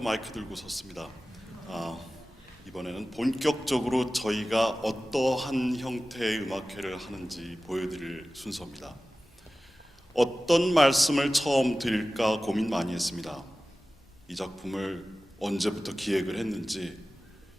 또 마이크 들고 섰습니다. 아, 이번에는 본격적으로 저희가 어떠한 형태의 음악회를 하는지 보여드릴 순서입니다. 어떤 말씀을 처음 드릴까 고민 많이 했습니다. 이 작품을 언제부터 기획을 했는지,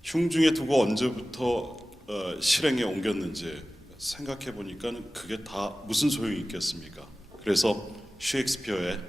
흉중에 두고 언제부터 어, 실행에 옮겼는지 생각해 보니까 그게 다 무슨 소용이 있겠습니까? 그래서 셰익스피어에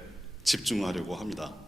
집중하려고 합니다.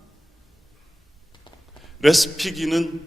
레스피기는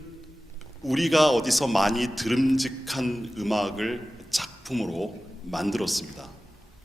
우리가 어디서 많이 들음직한 음악을 작품으로 만들었습니다.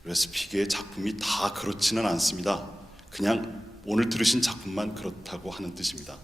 레스피기의 작품이 다 그렇지는 않습니다. 그냥 오늘 들으신 작품만 그렇다고 하는 뜻입니다.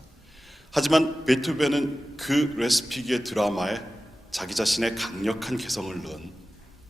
하지만 베토벤은 그 레스피기의 드라마에 자기 자신의 강력한 개성을 넣은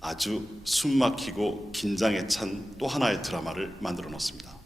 아주 숨막히고 긴장에 찬 또 하나의 드라마를 만들어 놨습니다.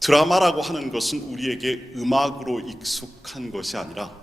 드라마라고 하는 것은 우리에게 음악으로 익숙한 것이 아니라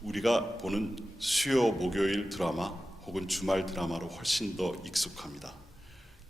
우리가 보는 수요 목요일 드라마 혹은 주말 드라마로 훨씬 더 익숙합니다.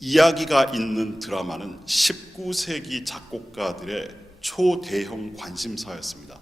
이야기가 있는 드라마는 19세기 작곡가들의 초대형 관심사였습니다.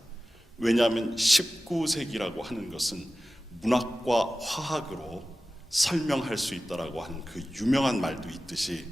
왜냐하면 19세기라고 하는 것은 문학과 화학으로 설명할 수 있다라고 하는 그 유명한 말도 있듯이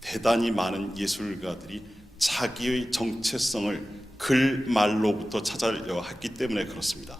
대단히 많은 예술가들이 자기의 정체성을 글말로부터 찾아려 했기 때문에 그렇습니다.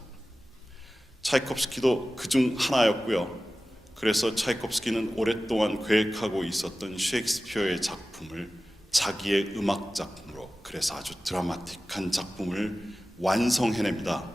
차이콥스키도 그 중 하나였고요. 그래서 차이콥스키는 오랫동안 계획하고 있었던 셰익스피어의 작품을 자기의 음악 작품으로 그래서 아주 드라마틱한 작품을 완성해냅니다.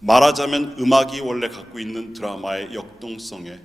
말하자면 음악이 원래 갖고 있는 드라마의 역동성에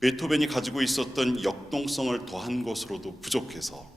베토벤이 가지고 있었던 역동성을 더한 것으로도 부족해서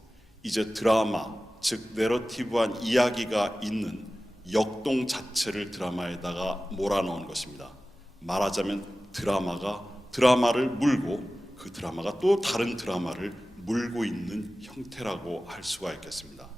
이제 드라마 즉 내러티브한 이야기가 있는 역동 자체를 드라마에다가 몰아넣은 것입니다. 말하자면 드라마가 드라마를 물고 그 드라마가 또 다른 드라마를 물고 있는 형태라고 할 수가 있겠습니다.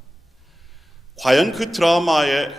과연 그 드라마의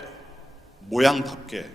모양답게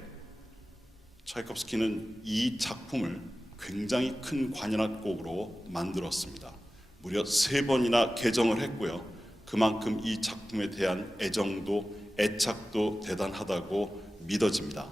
차이콥스키는 이 작품을 굉장히 큰 관현악곡으로 만들었습니다. 무려 세 번이나 개정을 했고요. 그만큼 이 작품에 대한 애정도 애착도 대단하다고 믿어집니다.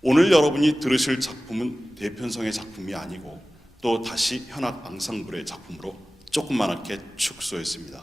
오늘 여러분이 들으실 작품은 대편성의 작품이 아니고 또 다시 현악 앙상블의 작품으로 조그맣게 축소했습니다.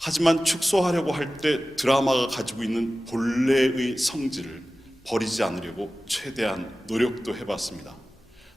하지만 축소하려고 할 때 드라마가 가지고 있는 본래의 성질을 버리지 않으려고 최대한 노력도 해봤습니다.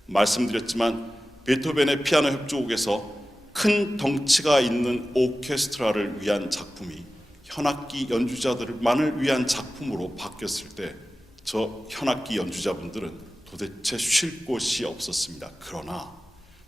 말씀드렸지만 베토벤의 피아노 협주곡에서 큰 덩치가 있는 오케스트라를 위한 작품이 현악기 연주자들만을 위한 작품으로 바뀌었을 때 저 현악기 연주자분들은 도대체 쉴 곳이 없었습니다. 그러나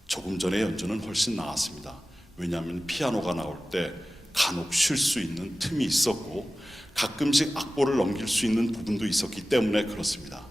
조금 전에 연주는 훨씬 나았습니다. 왜냐하면 피아노가 나올 때 간혹 쉴 수 있는 틈이 있었고 가끔씩 악보를 넘길 수 있는 부분도 있었기 때문에 그렇습니다.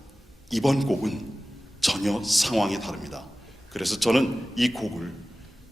이번 곡은 전혀 상황이 다릅니다. 그래서 저는 이 곡을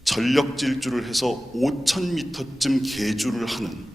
전력 질주를 해서 5,000m쯤 계주를 하는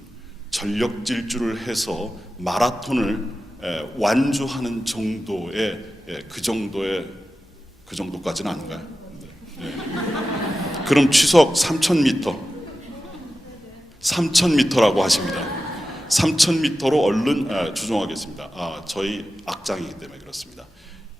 전력 질주를 해서 마라톤을 완주하는 정도의 그 정도의 그 정도까지는 아닌가요? 네. 그럼 취속 3,000m, 3,000m라고 하십니다. 3,000m로 얼른 주종하겠습니다. 아, 저희 악장이기 때문에 그렇습니다.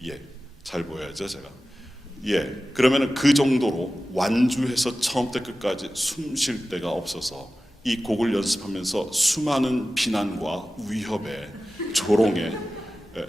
예, 잘 보여야죠, 제가. 예, 그러면은 그 정도로 완주해서 처음부터 끝까지 숨 쉴 데가 없어서 이 곡을 연습하면서 수많은 비난과 위협에 조롱에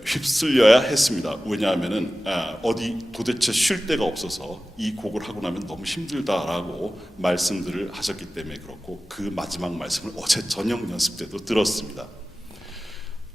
휩쓸려야 했습니다. 왜냐하면은 어디 도대체 쉴 데가 없어서 이 곡을 하고 나면 너무 힘들다라고 말씀들을 하셨기 때문에 그렇고 그 마지막 말씀을 어제 저녁 연습 때도 들었습니다.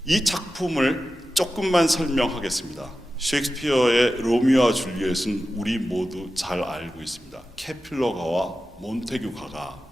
이 작품을 조금만 설명하겠습니다. 셰익스피어의 로미오와 줄리엣은 우리 모두 잘 알고 있습니다. 케필러가와 몬테규가가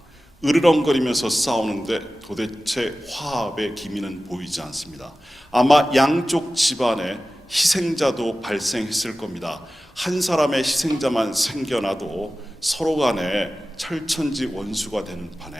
으르렁거리면서 싸우는데 도대체 화합의 기미는 보이지 않습니다. 아마 양쪽 집안에 희생자도 발생했을 겁니다. 한 사람의 희생자만 생겨나도 서로 간에 철천지 원수가 되는 판에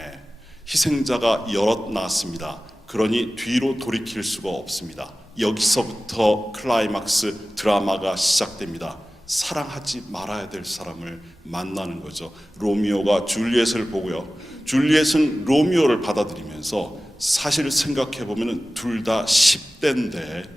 희생자가 여럿 났습니다. 그러니 뒤로 돌이킬 수가 없습니다. 여기서부터 클라이막스 드라마가 시작됩니다. 사랑하지 말아야 될 사람을 만나는 거죠. 로미오가 줄리엣을 보고요. 줄리엣은 로미오를 받아들이면서 사실 생각해 보면 둘 다 10대인데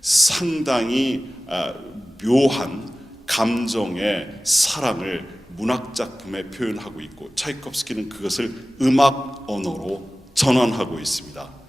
상당히 아, 묘한 감정의 사랑을 문학 작품에 표현하고 있고 차이콥스키는 그것을 음악 언어로 전환하고 있습니다.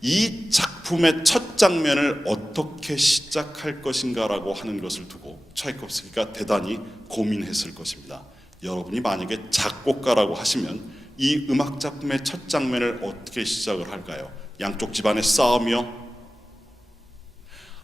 이 작품의 첫 장면을 어떻게 시작할 것인가라고 하는 것을 두고 차이콥스키가 대단히 고민했을 것입니다. 여러분이 만약에 작곡가라고 하시면 이 음악 작품의 첫 장면을 어떻게 시작을 할까요? 양쪽 집안의 싸움이요?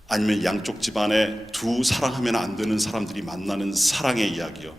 아니면 양쪽 집안에 두 사랑하면 안 되는 사람들이 만나는 사랑의 이야기요?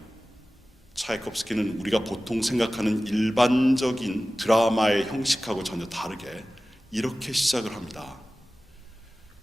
차이콥스키는 우리가 보통 생각하는 일반적인 드라마의 형식하고 전혀 다르게 이렇게 시작을 합니다.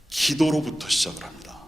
기도로부터 시작을 합니다.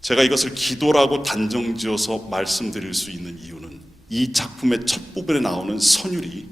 제가 이것을 기도라고 단정 지어서 말씀드릴 수 있는 이유는 이 작품의 첫 부분에 나오는 선율이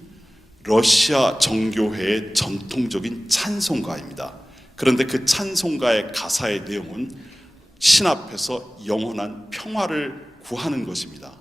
러시아 정교회의 전통적인 찬송가입니다. 그런데 그 찬송가의 가사의 내용은 신 앞에서 영원한 평화를 구하는 것입니다.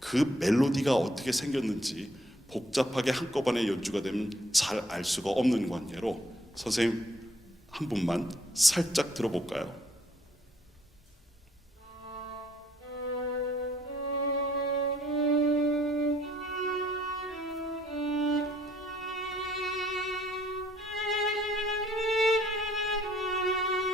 그 멜로디가 어떻게 생겼는지 복잡하게 한꺼번에 연주가 되면 잘 알 수가 없는 관계로 선생님 한 분만 살짝 들어볼까요?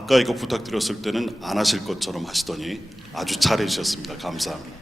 아까 이거 부탁드렸을 때는 안 하실 것처럼 하시더니 아주 잘해 주셨습니다. 감사합니다.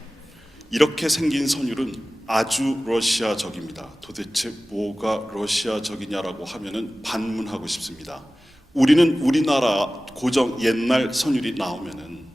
이렇게 생긴 선율은 아주 러시아적입니다. 도대체 뭐가 러시아적이냐라고 하면은 반문하고 싶습니다. 우리는 우리나라 고정 옛날 선율이 나오면은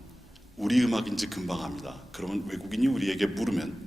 우리 음악인지 금방 합니다. 그러면 외국인이 우리에게 물으면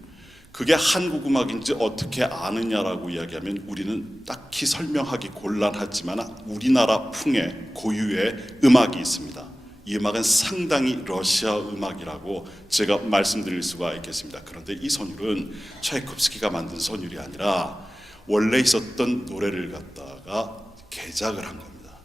그게 한국 음악인지 어떻게 아느냐라고 이야기하면 우리는 딱히 설명하기 곤란하지만 우리나라 풍의 고유의 음악이 있습니다. 이 음악은 상당히 러시아 음악이라고 제가 말씀드릴 수가 있겠습니다. 그런데 이 선율은 차이콥스키가 만든 선율이 아니라 원래 있었던 노래를 갖다가 개작을 한 겁니다.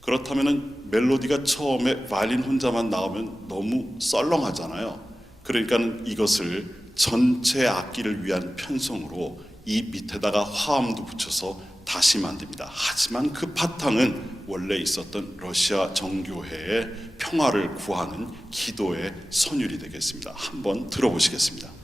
그렇다면은 멜로디가 처음에 바이올린 혼자만 나오면 너무 썰렁하잖아요. 그러니까는 이것을 전체 악기를 위한 편성으로 이 밑에다가 화음도 붙여서 다시 만듭니다. 하지만 그 바탕은 원래 있었던 러시아 정교회의 평화를 구하는 기도의 선율이 되겠습니다. 한번 들어보시겠습니다.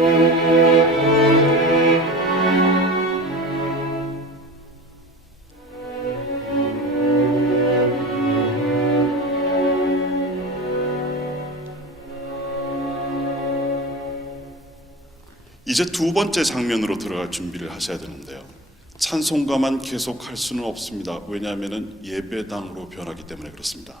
이제 두 번째 장면으로 들어갈 준비를 하셔야 되는데요. 찬송가만 계속 할 수는 없습니다. 왜냐하면 예배당으로 변하기 때문에 그렇습니다.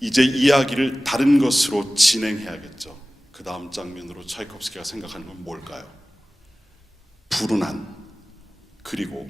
이제 이야기를 다른 것으로 진행해야겠죠. 그 다음 장면으로 차이콥스키가 생각하는 건 뭘까요? 불운한 그리고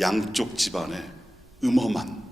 양쪽 집안의 음험한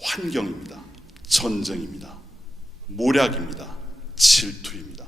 환경입니다. 전쟁입니다. 모략입니다. 질투입니다.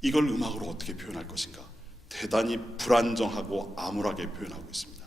이걸 음악으로 어떻게 표현할 것인가? 대단히 불안정하고 암울하게 표현하고 있습니다.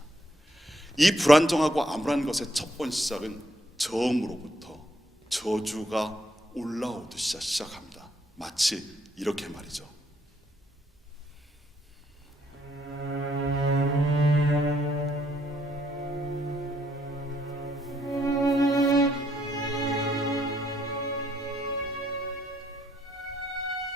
이 불안정하고 암울한 것의 첫 번째 시작은 저음으로부터 저주가 올라오듯이 시작합니다. 마치 이렇게 말이죠.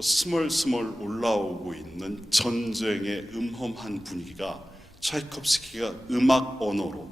밑으로부터 스멀스멀 올라오고 있는 전쟁의 음험한 분위기가 차이콥스키가 음악 언어로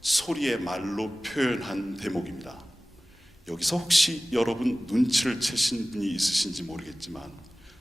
소리의 말로 표현한 대목입니다. 여기서 혹시 여러분 눈치를 채신 분이 있으신지 모르겠지만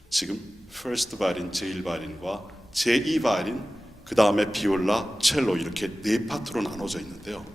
지금 first 바이올린, 제1 바이올린과 제2 바이올린, 그 다음에 비올라, 첼로 이렇게 네 파트로 나눠져 있는데요.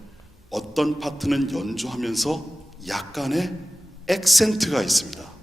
어떤 파트는 연주하면서 약간의 액센트가 있습니다.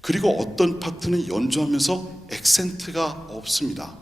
그리고 어떤 파트는 연주하면서 액센트가 없습니다.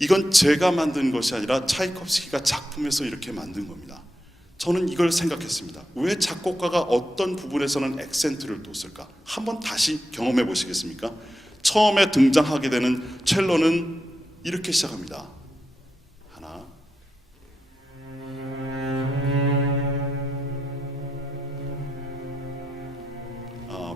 이건 제가 만든 것이 아니라 차이콥스키가 작품에서 이렇게 만든 겁니다. 저는 이걸 생각했습니다. 왜 작곡가가 어떤 부분에서는 액센트를 뒀을까? 한번 다시 경험해 보시겠습니까? 처음에 등장하게 되는 첼로는 이렇게 시작합니다.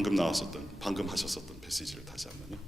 방금 나왔었던, 방금 하셨었던 패시지를 다시 한번요.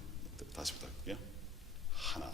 다시 부탁드릴게요. 하나,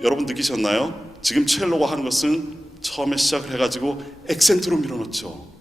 여러분 느끼셨나요? 지금 첼로가 하는 것은 처음에 시작을 해가지고 액센트로 밀어넣죠.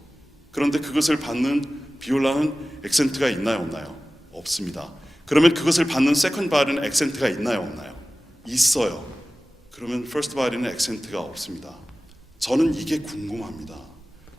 그런데 그것을 받는 비올라는 액센트가 있나요, 없나요? 없습니다. 그러면 그것을 받는 세컨드 바이올린은 액센트가 있나요, 없나요? 있어요. 그러면 퍼스트 바이올린은 액센트가 없습니다. 저는 이게 궁금합니다.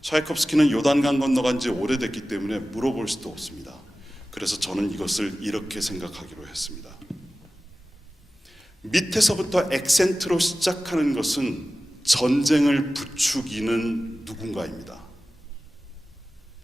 차이콥스키는 요단강 건너간 지 오래됐기 때문에 물어볼 수도 없습니다. 그래서 저는 이것을 이렇게 생각하기로 했습니다. 밑에서부터 액센트로 시작하는 것은 전쟁을 부추기는 누군가입니다.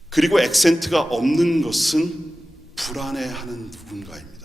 그리고 액센트가 없는 것은 불안해하는 누군가입니다.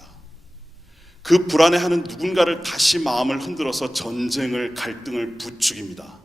그 불안해하는 누군가를 다시 마음을 흔들어서 전쟁을 갈등을 부추깁니다.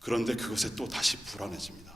그런데 그것에 또 다시 불안해집니다.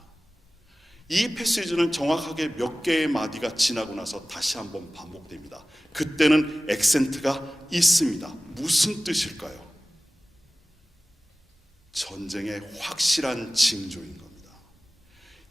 이 패시지는 정확하게 몇 개의 마디가 지나고 나서 다시 한번 반복됩니다. 그때는 액센트가 있습니다. 무슨 뜻일까요? 전쟁의 확실한 징조인 겁니다.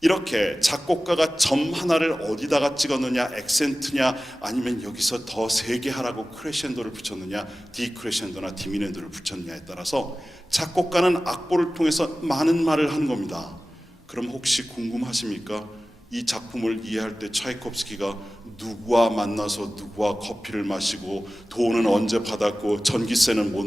이렇게 작곡가가 점 하나를 어디다가 찍었느냐, 액센트냐, 아니면 여기서 더 세게 하라고 크레션도를 붙였느냐, 디크레션도나 디미넨도를 붙였느냐에 따라서 작곡가는 악보를 통해서 많은 말을 하는 겁니다. 그럼 혹시 궁금하십니까? 이 작품을 이해할 때 차이콥스키가 누구와 만나서 누구와 커피를 마시고 돈은 언제 받았고 전기세는 못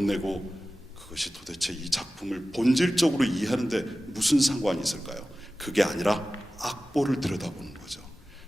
내고 그것이 도대체 이 작품을 본질적으로 이해하는데 무슨 상관이 있을까요? 그게 아니라 악보를 들여다보는 거죠.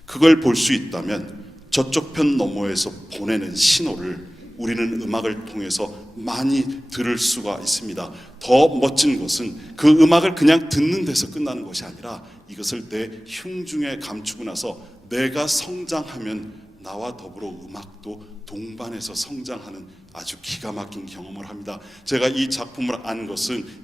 그걸 볼 수 있다면 저쪽 편 너머에서 보내는 신호를 우리는 음악을 통해서 많이 들을 수가 있습니다. 더 멋진 것은 그 음악을 그냥 듣는 데서 끝나는 것이 아니라 이것을 내 흉중에 감추고 나서 내가 성장하면 나와 더불어 음악도 동반해서 성장하는 아주 기가 막힌 경험을 합니다. 제가 이 작품을 안 것은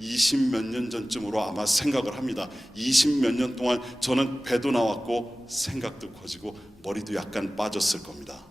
20 몇 년 전쯤으로 아마 생각을 합니다. 20 몇 년 동안 저는 배도 나왔고 생각도 커지고 머리도 약간 빠졌을 겁니다.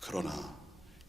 그러나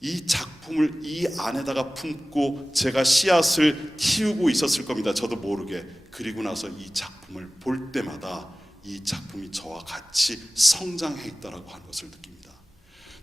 이 작품을 이 안에다가 품고 제가 씨앗을 키우고 있었을 겁니다. 저도 모르게. 그리고 나서 이 작품을 볼 때마다 이 작품이 저와 같이 성장해 있다라고 하는 것을 느낍니다.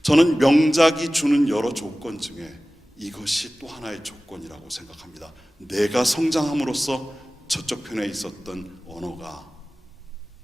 저는 명작이 주는 여러 조건 중에 이것이 또 하나의 조건이라고 생각합니다. 내가 성장함으로써 저쪽 편에 있었던 언어가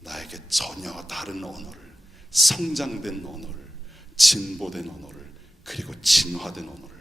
나에게 전혀 다른 언어를 성장된 언어를 진보된 언어를 그리고 진화된 언어를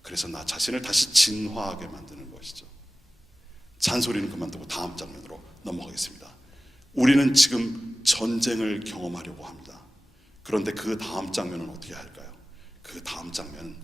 그래서 나 자신을 다시 진화하게 만드는 것이죠. 잔소리는 그만두고 다음 장면으로 넘어가겠습니다. 우리는 지금 전쟁을 경험하려고 합니다. 그런데 그 다음 장면은 어떻게 할까요? 그 다음 장면은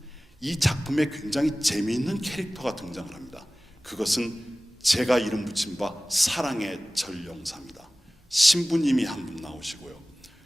이 작품에 굉장히 재미있는 캐릭터가 등장을 합니다. 그것은 제가 이름 붙인 바 사랑의 전령사입니다. 신부님이 한 분 나오시고요.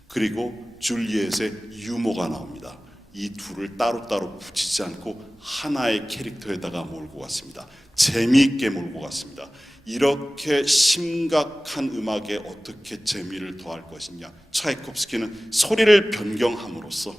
그리고 줄리엣의 유모가 나옵니다. 이 둘을 따로따로 붙이지 않고 하나의 캐릭터에다가 몰고 갔습니다. 재미있게 몰고 갔습니다. 이렇게 심각한 음악에 어떻게 재미를 더할 것이냐. 차이콥스키는 소리를 변경함으로써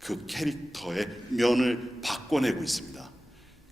그 캐릭터의 면을 바꿔내고 있습니다.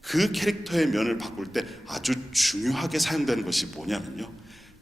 그 캐릭터의 면을 바꿀 때 아주 중요하게 사용되는 것이 뭐냐면요.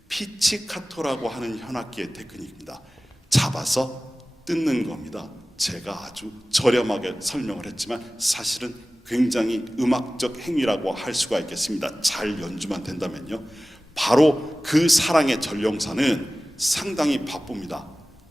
피치카토라고 하는 현악기의 테크닉입니다. 잡아서 뜯는 겁니다. 제가 아주 저렴하게 설명을 했지만 사실은 굉장히 음악적 행위라고 할 수가 있겠습니다. 잘 연주만 된다면요. 바로 그 사랑의 전령사는 상당히 바쁩니다.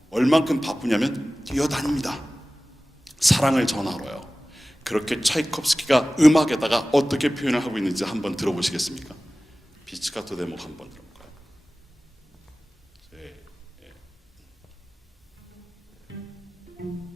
얼만큼 바쁘냐면 뛰어다닙니다. 사랑을 전하러요. 그렇게 차이콥스키가 음악에다가 어떻게 표현을 하고 있는지 한번 들어보시겠습니까? 비치카토 대목 한번 들어볼까요? 네.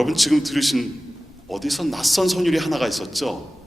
여러분 지금 들으신 어디서 낯선 선율이 하나가 있었죠?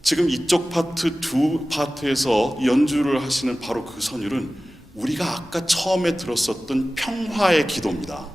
지금 이쪽 파트 두 파트에서 연주를 하시는 바로 그 선율은 우리가 아까 처음에 들었었던 평화의 기도입니다.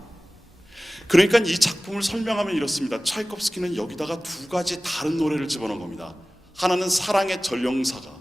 그러니까 이 작품을 설명하면 이렇습니다. 차이콥스키는 여기다가 두 가지 다른 노래를 집어넣은 겁니다. 하나는 사랑의 전령사가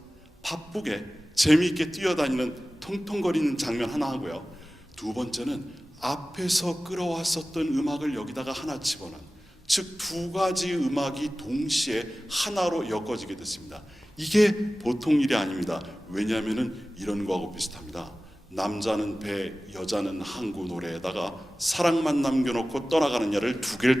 바쁘게 재미있게 뛰어다니는 통통거리는 장면 하나 하고요. 두 번째는 앞에서 끌어왔었던 음악을 여기다가 하나 집어넣은 즉 두 가지 음악이 동시에 하나로 엮어지게 됐습니다. 이게 보통 일이 아닙니다. 왜냐하면은 이런 거하고 비슷합니다. 남자는 배, 여자는 항구 노래에다가 사랑만 남겨놓고 떠나가는 야를 두 개를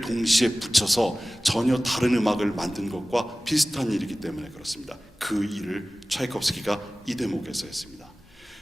동시에 붙여서 전혀 다른 음악을 만든 것과 비슷한 일이기 때문에 그렇습니다. 그 일을 차이콥스키가 이 대목에서 했습니다.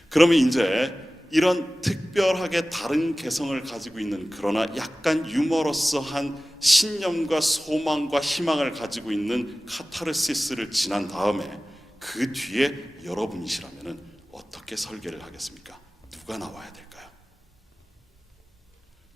그러면 이제 이런 특별하게 다른 개성을 가지고 있는 그러나 약간 유머러스한 신념과 소망과 희망을 가지고 있는 카타르시스를 지난 다음에 그 뒤에 여러분이시라면 어떻게 설계를 하겠습니까? 누가 나와야 될까요?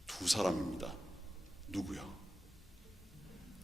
두 사람입니다. 누구요?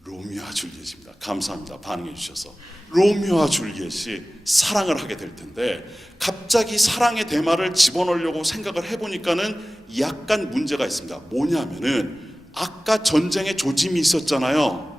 로미오와 줄리엣입니다. 감사합니다. 반응해 주셔서. 로미오와 줄리엣이 사랑을 하게 될 텐데 갑자기 사랑의 대마를 집어넣으려고 생각을 해보니까는 약간 문제가 있습니다. 뭐냐면은 아까 전쟁의 조짐이 있었잖아요.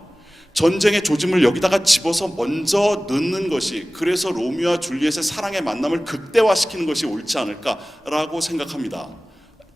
전쟁의 조짐을 여기다가 집어서 먼저 넣는 것이 그래서 로미오와 줄리엣의 사랑의 만남을 극대화시키는 것이 옳지 않을까라고 생각합니다.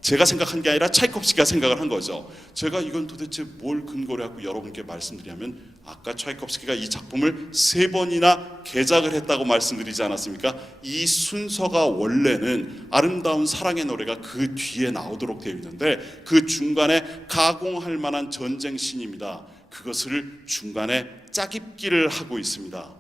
제가 생각한 게 아니라 차이콥스키가 생각을 한 거죠. 제가 이건 도대체 뭘 근거로 하고 여러분께 말씀드리면 아까 차이콥스키가 이 작품을 세 번이나 개작을 했다고 말씀드리지 않았습니까? 이 순서가 원래는 아름다운 사랑의 노래가 그 뒤에 나오도록 되어 있는데 그 중간에 가공할 만한 전쟁 신입니다. 그것을 중간에 짜깁기를 하고 있습니다.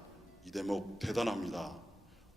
이 대목 대단합니다.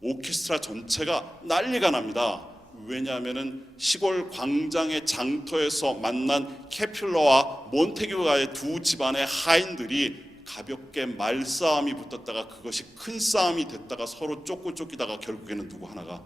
오케스트라 전체가 난리가 납니다. 왜냐하면은 시골 광장의 장터에서 만난 케퓰러와 몬테규가의 두 집안의 하인들이 가볍게 말싸움이 붙었다가 그것이 큰 싸움이 됐다가 서로 쫓고 쫓기다가 결국에는 누구 하나가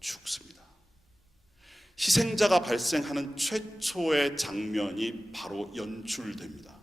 죽습니다. 희생자가 발생하는 최초의 장면이 바로 연출됩니다.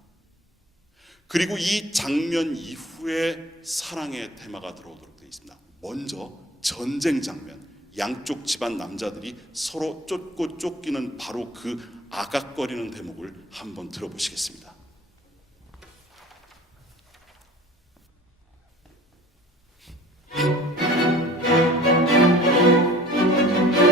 그리고 이 장면 이후에 사랑의 테마가 들어오도록 되어 있습니다. 먼저 전쟁 장면. 양쪽 집안 남자들이 서로 쫓고 쫓기는 바로 그 아각거리는 대목을 한번 들어보시겠습니다.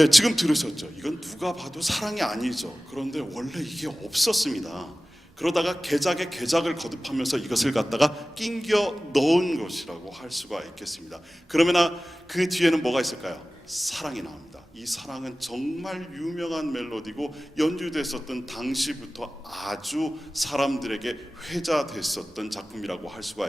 네, 지금 들으셨죠? 이건 누가 봐도 사랑이 아니죠. 그런데 원래 이게 없었습니다. 그러다가 개작에 개작을 거듭하면서 이것을 갖다가 낑겨 넣은 것이라고 할 수가 있겠습니다. 그러면 그 뒤에는 뭐가 있을까요? 사랑이 나옵니다. 이 사랑은 정말 유명한 멜로디고 연주됐었던 당시부터 아주 사람들에게 회자됐었던 작품이라고 할 수가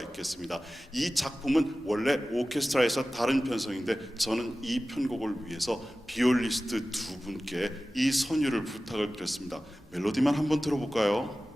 있겠습니다. 이 작품은 원래 오케스트라에서 다른 편성인데 저는 이 편곡을 위해서 비올리스트 두 분께 이 선율을 부탁을 드렸습니다. 멜로디만 한번 들어볼까요?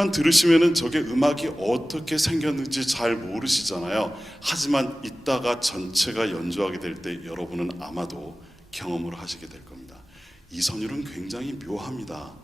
이렇게만 들으시면은 저게 음악이 어떻게 생겼는지 잘 모르시잖아요. 하지만 이따가 전체가 연주하게 될 때 여러분은 아마도 경험을 하시게 될 겁니다. 이 선율은 굉장히 묘합니다.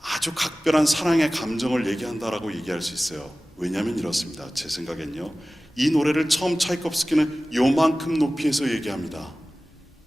아주 각별한 사랑의 감정을 얘기한다라고 얘기할 수 있어요. 왜냐하면 이렇습니다. 제 생각엔요. 이 노래를 처음 차이콥스키는 요만큼 높이에서 얘기합니다.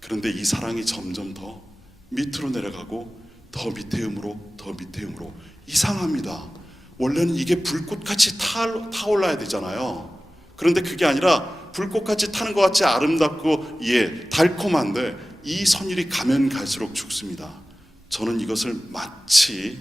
그런데 이 사랑이 점점 더 밑으로 내려가고 더 밑에 음으로 더 밑에 음으로 이상합니다. 원래는 이게 불꽃같이 타, 타올라야 되잖아요. 그런데 그게 아니라 불꽃같이 타는 것 같이 아름답고 예 달콤한데 이 선율이 가면 갈수록 죽습니다. 저는 이것을 마치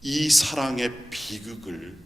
이 사랑의 비극을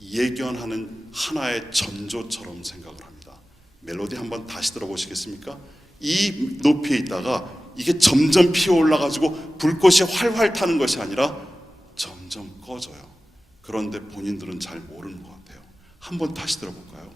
예견하는 하나의 전조처럼 생각을 합니다. 멜로디 한번 다시 들어보시겠습니까? 이 높이에 있다가 이게 점점 피어올라 가지고 불꽃이 활활 타는 것이 아니라 점점 꺼져요. 그런데 본인들은 잘 모르는 것 같아요. 한번 다시 들어볼까요?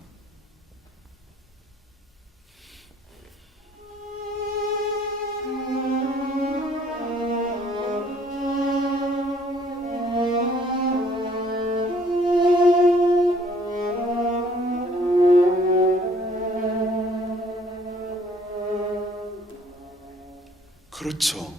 그렇죠.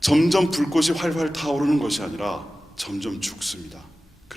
점점 불꽃이 활활 타오르는 것이 아니라 점점 죽습니다.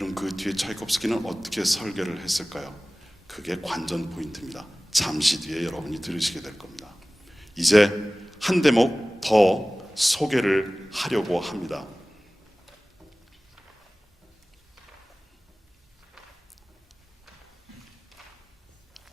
그럼 그 뒤에 차이콥스키는 어떻게 설계를 했을까요? 그게 관전 포인트입니다. 잠시 뒤에 여러분이 들으시게 될 겁니다. 이제 한 대목 더 소개를 하려고 합니다.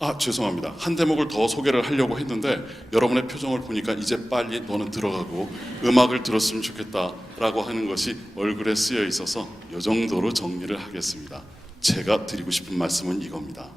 아 죄송합니다. 한 대목을 더 소개를 하려고 했는데 여러분의 표정을 보니까 이제 빨리 너는 들어가고 음악을 들었으면 좋겠다라고 하는 것이 얼굴에 쓰여 있어서 이 정도로 정리를 하겠습니다. 제가 드리고 싶은 말씀은 이겁니다.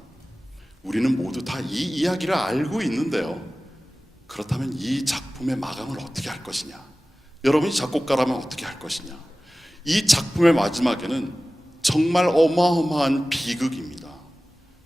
우리는 모두 다 이 이야기를 알고 있는데요. 그렇다면 이 작품의 마감을 어떻게 할 것이냐? 여러분이 작곡가라면 어떻게 할 것이냐? 이 작품의 마지막에는 정말 어마어마한 비극입니다.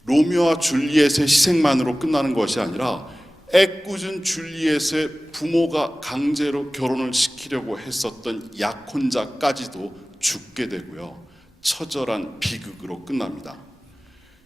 로미오와 줄리엣의 희생만으로 끝나는 것이 아니라 애꿎은 줄리엣의 부모가 강제로 결혼을 시키려고 했었던 약혼자까지도 죽게 되고요. 처절한 비극으로 끝납니다.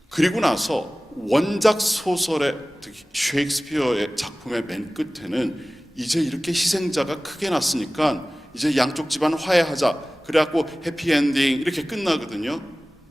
그리고 나서 원작 소설의 특히 셰익스피어의 작품의 맨 끝에는 이제 이렇게 희생자가 크게 났으니까 이제 양쪽 집안 화해하자. 그래갖고 해피엔딩 이렇게 끝나거든요.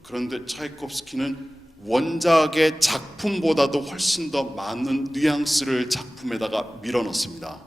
그런데 차이콥스키는 원작의 작품보다도 훨씬 더 많은 뉘앙스를 작품에다가 밀어넣습니다.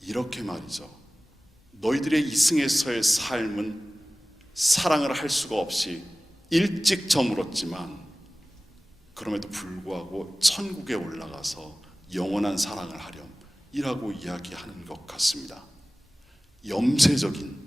이렇게 말이죠. 너희들의 이승에서의 삶은 사랑을 할 수가 없이 일찍 저물었지만 그럼에도 불구하고 천국에 올라가서 영원한 사랑을 하렴 이라고 이야기하는 것 같습니다. 염세적인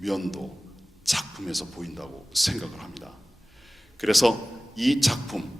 면도 작품에서 보인다고 생각을 합니다. 그래서 이 작품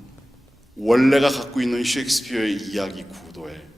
원래가 갖고 있는 셰익스피어의 이야기 구도에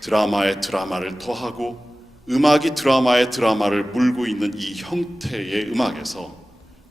드라마의 드라마를 더하고 음악이 드라마의 드라마를 물고 있는 이 형태의 음악에서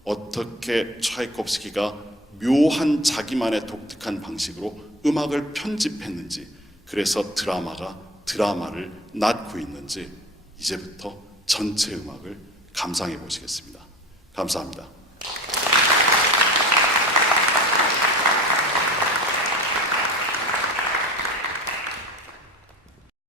어떻게 차이콥스키가 묘한 자기만의 독특한 방식으로 음악을 편집했는지 그래서 드라마가 드라마를 낳고 있는지 이제부터 전체 음악을 감상해 보시겠습니다. 감사합니다.